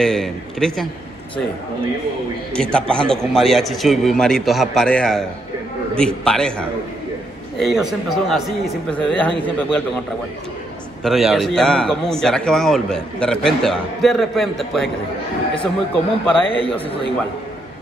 Eh, Cristian, Sí. ¿qué está pasando con María Chichu y Marito, esa pareja dispareja? Ellos siempre son así, siempre se dejan y siempre vuelven otra vuelta. Pero ya Eso ya es ahorita, muy común, ya. ¿será que van a volver? De repente va. De repente, pues que sí. Eso es muy común para ellos, eso es igual.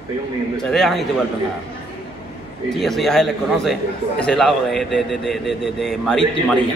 Se dejan y te vuelven a Sí, eso ya se les conoce ese lado de, de, de, de, Marito y María.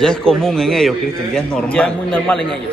Ya es común en ellos, Cristian, ya es Ya es muy normal. normal en ellos.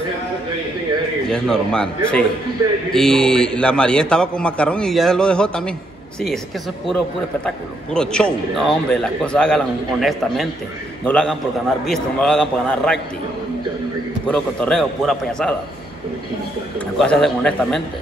Ya es normal. Sí. Y la María estaba con macarrón y ya lo dejó también. Sí, es que eso es puro, puro espectáculo. Puro show. No, hombre, las cosas háganlas honestamente. No lo hagan por ganar vista, no lo hagan por ganar rating. Puro cotorreo, pura payasada. Las cosas se hacen honestamente.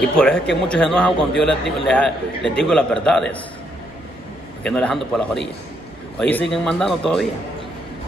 Y por eso es que muchos se enojan cuando yo les digo, les, les digo las verdades. Que no les ando por las orillas. Ahí siguen mandando todavía.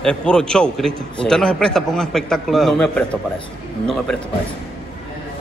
Es puro show, Cristian. Sí. Usted no se presta para un espectáculo de No me presto para eso. No me presto para eso.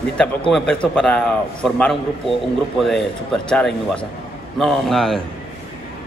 Ni tampoco me presto para formar un grupo, un grupo de superchat en mi WhatsApp. No, no. Nada.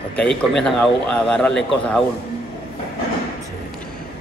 Porque ahí comienzan a, a agarrarle cosas a uno.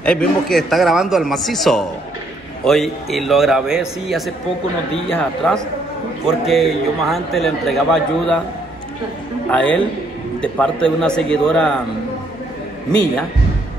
Ey, vimos que está grabando el macizo. Hoy y lo grabé, sí, hace poco, unos días atrás, porque yo más antes le entregaba ayuda a él de parte de una seguidora mía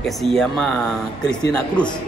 que se llama Cristina Cruz.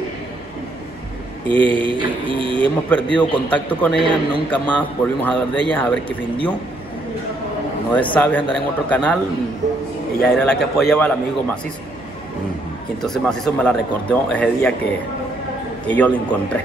Y, y hemos perdido contacto con ella, nunca más volvimos a hablar de ella, a ver qué fin dio. No se sabe andar en otro canal, ella era la que apoyaba al amigo Macizo. Y entonces Macizo me la recordó ese día que, que yo lo encontré.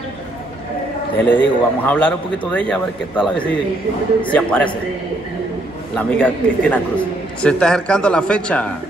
Entonces le digo, vamos a hablar un poquito de ella, a ver qué tal, a ver si, si aparece. La amiga Cristina Cruz. Se está acercando la fecha.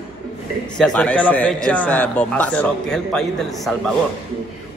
Se acerca la fecha hacia lo que es el país del Salvador.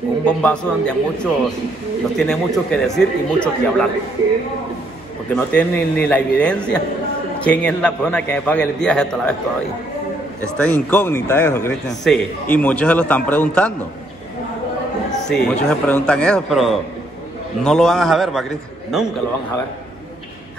Un bombazo donde a muchos nos tiene mucho que decir y mucho que hablar. Porque no tienen ni la evidencia quién es la persona que me paga el viaje hasta la vez todavía. Está incógnita eso, Cristian. Sí, Y muchos se lo están preguntando. sí. Muchos se preguntan eso, pero no lo van a saber, va, Cristian. Nunca lo van a ver.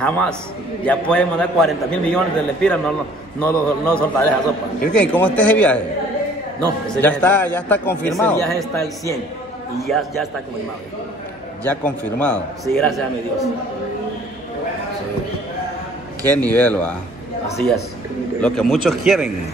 Jamás. Ya pueden mandar 40 mil millones de lempiras, no, lo- no, lo- no soltaré esa sopa. ¿y cómo está ese viaje? No, ese Ya viaje está, ya está confirmado. Ese viaje está al 100 y ya, ya está confirmado. Ya confirmado. Sí, gracias a mi Dios. ¿Qué nivel va? Así es. Lo que muchos quieren.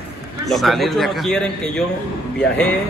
Los que muchos no quieren que yo viaje,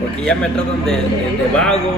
porque ya me tratan de, de- de vago,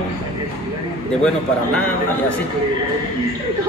de bueno para nada y así.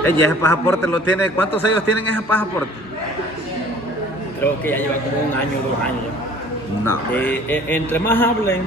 Ey, ese pasaporte lo tiene. ¿Cuántos años tienen ese pasaporte? Creo que ya lleva como un año, dos años. No. Eh, eh, entre más hablen,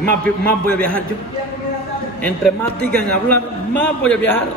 más, más voy a viajar yo. Entre más digan hablar, más voy a viajar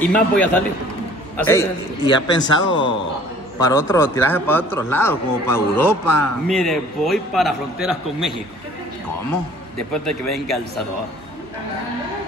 y más voy a salir. Así Ey. ¿y ha pensado para otro tiraje para otros lados, como para Europa? Mire, voy para fronteras con México, ¿Cómo? después de que venga El Salvador.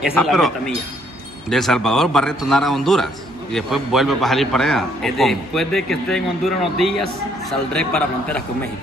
Esa Ah, es la meta mía. De El Salvador va a retornar a Honduras y después vuelve para salir para allá. ¿o Eh, cómo? Después de que esté en Honduras unos días, saldré para fronteras con México.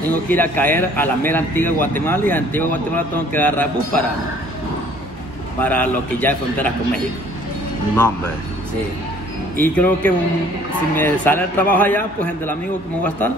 Tengo que ir a caer a la mera antigua Guatemala y a antigua Guatemala tengo que agarrar bus para, para lo que ya es fronteras con México. No, hombre. Sí. Y creo que um, si me sale el trabajo allá, pues el del amigo como va a estar,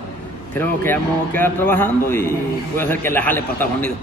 creo que ya me voy a quedar trabajando y puede ser que le jale para Estados Unidos.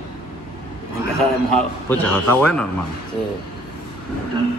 En casa de mojado. Pucha, eso está bueno, hermano. Sí.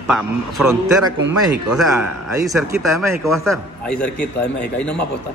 Pa, frontera con México, o sea, ahí cerquita de México va a estar. Ahí cerquita de México, ahí nomás pues está.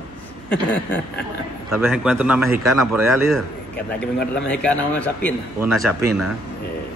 Tal vez encuentre una mexicana por allá, líder. que tal que me encuentre la mexicana una chapina. Una chapina. Eh,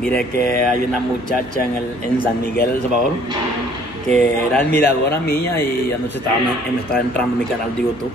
mire que hay una muchacha en, el, en San Miguel, El Salvador, que era admiradora mía y anoche estaba, me, me estaba entrando en mi canal de YouTube.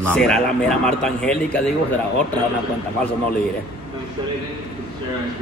No, ¿Será la mera Marta Angélica? Digo, será otra, una cuenta falsa, no le diré.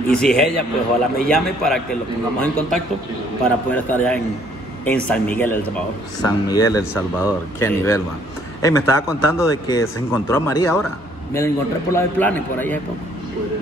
Y si es ella, pues ojalá me llame para que lo pongamos en contacto para poder estar allá en, en San Miguel, El Salvador. San Miguel, El Salvador. Qué nivel, man. Ey, me estaba contando de que se encontró a María ahora. Me la encontré por la de planes, por ahí hace poco.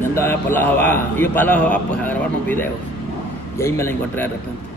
Yo andaba por la abajo, yo para la abajo, pues a grabar unos videos. Y ahí me la encontré de repente.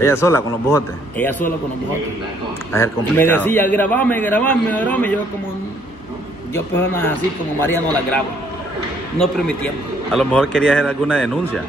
Ella sola con los bojotes. Ella sola con los ser Y me decía, grabame, grabame, grabame. Yo como, yo personas así como María no la grabo. No permitíamos. A lo mejor quería hacer alguna denuncia.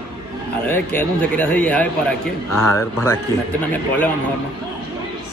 A ver qué anuncio quería hacer y a ver para quién. Ah, a ver, ¿para qué? Meterme en mi problema mejor no.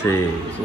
Sí. Sí.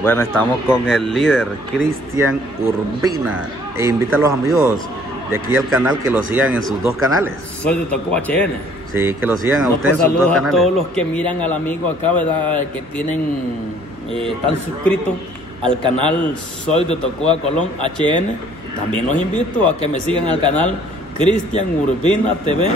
Bueno, estamos con el líder Cristian Urbina. E invita a los amigos de aquí al canal que lo sigan en sus dos canales. Soy de Tocó HN. Sí, que lo sigan a No, ustedes pues, en sus dos saludos a todos los que miran al amigo acá, ¿verdad? Que tienen, eh, están suscritos al canal Soy de Tocoa Colón HN. También los invito a que me sigan al canal Cristian Urbina TV,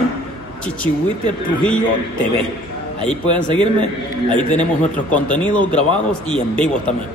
Chichihuite Trujillo TV. Ahí pueden seguirme, ahí tenemos nuestros contenidos grabados y en vivos también.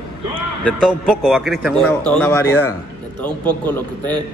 De todo un poco, va Cristian, De una, un variedad. poco, de todo un poco lo que usted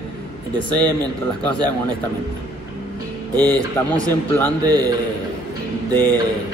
desee mientras las cosas sean honestamente. Eh, estamos en plan de, de,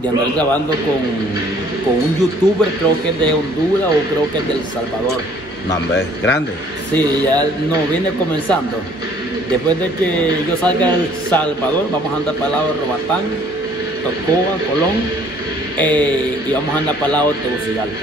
de andar grabando con, con un youtuber, creo que es de Honduras o creo que es del Salvador. No, hombre, grande. Sí, ya no viene comenzando. Después de que yo salga del Salvador, vamos a andar para el lado de Robatán, Tocoa, Colón, eh, y vamos a andar para el lado de Tegucigalpa.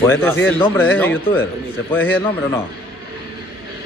¿Puedes decir el nombre de ese no, youtuber? permite. ¿Se puede decir el nombre o no?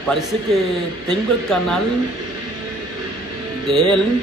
Parece que tengo el canal de él,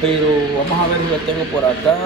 pero vamos a ver si lo tengo por acá.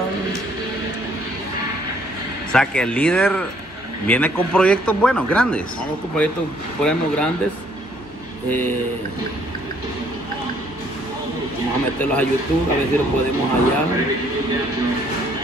O sea, que el líder viene con proyectos buenos, grandes. Vamos con proyectos buenos grandes. Eh, vamos a meterlos a YouTube, a ver si los podemos hallar.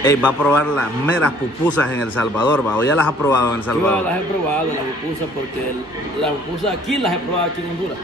Ey, va a probar las meras pupusas en El Salvador, va. ¿O ya las ha probado en El Yo Salvador? las he probado, las pupusas, porque el- las pupusas aquí las he probado aquí en Honduras.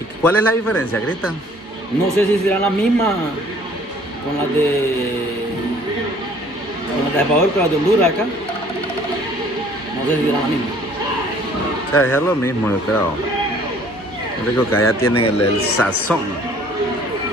¿Y ¿Cuál es la diferencia, Cristian? No sé si serán las mismas con las de. con las de Salvador, con las de Honduras acá. No sé si serán las mismas. O sea, es lo mismo, yo creo. Yo digo que allá tienen el, el sazón.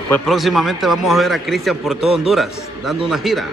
Pues próximamente vamos a ver a Cristian por todo Honduras, dando una gira.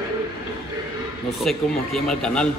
No sé cómo se llama el canal,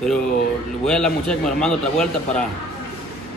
pero le voy a la muchacha que me lo manda otra vuelta para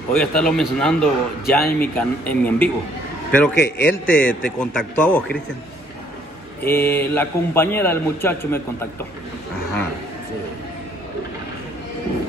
hoy estarlo mencionando ya en mi, can- en mi en vivo. Pero que él te, te contactó a vos, Cristian. Eh, la compañera del muchacho me contactó. Ajá.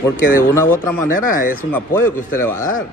Porque de una u otra manera es un apoyo que usted le va a dar.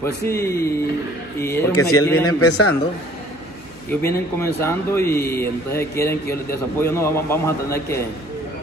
Pues sí, y Porque si él viene empezando, Ellos vienen comenzando y entonces quieren que yo les dé ese apoyo. No, vamos, a tener que,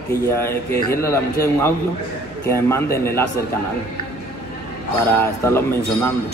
que, ya, que decirle a la muchacha en un audio que me mande el enlace del canal para estarlo mencionando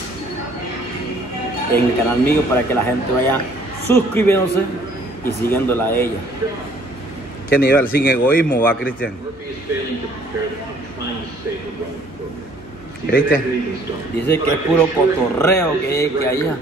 en el canal mío para que la gente vaya suscribiéndose y siguiéndola a ella. ¿Qué nivel? Sin egoísmo va, Cristian. Cristian, Dice que es puro cotorreo que hay que allá.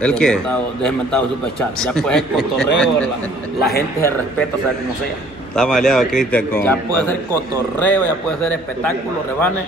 ¿el qué? Desmentado super chat. Ya pues es cotorreo, la, la gente se respeta, sea como sea. Está maleado, Cristian, con... Ya puede ser cotorreo, ya puede ser espectáculo, rebanes,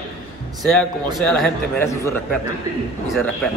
sea como sea, la gente merece su respeto y se respeta.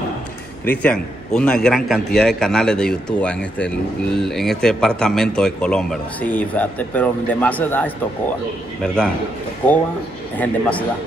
Cristian, una gran cantidad de canales de YouTube en este, en este departamento de Colón, ¿verdad? Sí, fíjate, pero de más edad es Tocoa. ¿Verdad? Tocoa es en de más edad.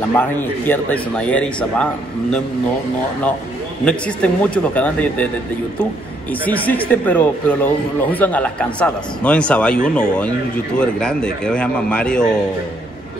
La margen izquierda y Sonayera y Sabá no, no, no, no, no existen muchos los canales de, de- de YouTube. Y sí existen, pero, pero los los usan a las cansadas. No, en Sabá hay uno, hay un youtuber grande que se llama Mario...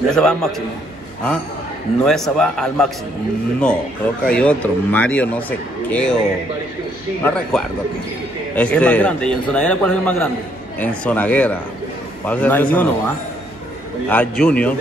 Es Sabá máximo. ¿Ah? No es Sabá al máximo. No, creo que hay otro, Mario no sé qué o... No recuerdo. Este, Es más grande. ¿Y en Sonayera cuál es el más grande? En Zonaguera. ¿Cuál No hay uno, ¿ah? Ah, Junior.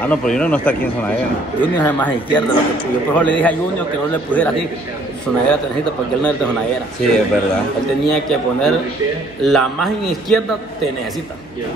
Ah, no, pero Junior no está aquí en Zonaguera. Junior es más a izquierda. Yo por eso le dije a Junior que no le pusiera así Sonadera te necesita porque él no es de Sonadera. Sí, es verdad. Él tenía que poner la margen izquierda te necesita.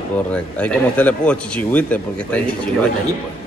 Correcto. Ahí como usted le puso chichihuite porque está en Pues, chichihuite. allí, pues.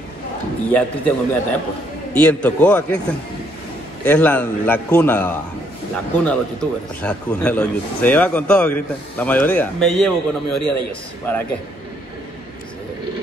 Y ya Cristian Gomía también, pues. Y en Tocoa, Cristian, es la, la cuna, La cuna de los youtubers. la cuna de los youtubers. Se lleva con todo, Cristian, la mayoría. Me llevo con la mayoría de ellos. ¿Para qué?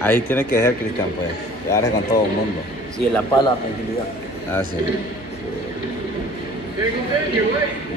Ahí tiene que ser, Cristian, pues. Llevarse con todo el mundo. Si la paz, la tranquilidad. Así.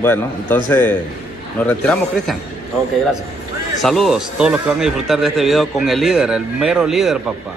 Bueno, entonces nos retiramos, Cristian. Ok, gracias. Saludos a todos los que van a disfrutar de este video con el líder, el mero líder, papá.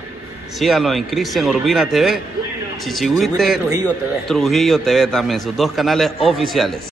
Síganlo en Cristian Urbina TV, Chichihuite Trujillo TV. Trujillo TV también, sus dos canales oficiales.